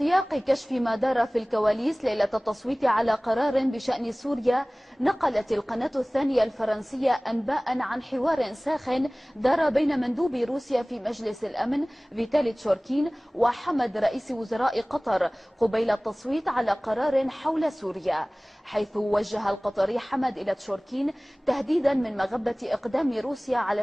سياق كشف ما دار في الكواليس ليلة التصويت على قرار بشأن سوريا نقلت القناة الثانية الفرنسية أنباء عن حوار ساخن دار بين مندوب روسيا في مجلس الأمن فيتالي تشوركين وحمد رئيس وزراء قطر قبيل التصويت على قرار حول سوريا حيث وجه القطري حمد إلى تشوركين تهديدا من مغبة إقدام روسيا على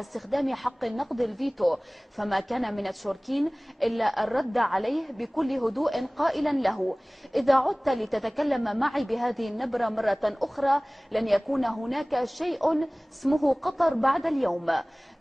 استخدام حق النقض الفيتو فما كان من تشوركين إلا الرد عليه بكل هدوء قائلا له. إذا عدت لتتكلم معي بهذه النبرة مرة أخرى لن يكون هناك شيء اسمه قطر بعد اليوم.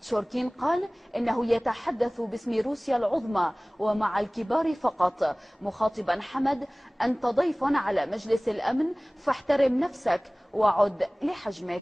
تشوركين قال إنه يتحدث باسم روسيا العظمى ومع الكبار فقط. مخاطبا حمد أنت ضيف على مجلس الأمن فاحترم نفسك وعد لحجمك.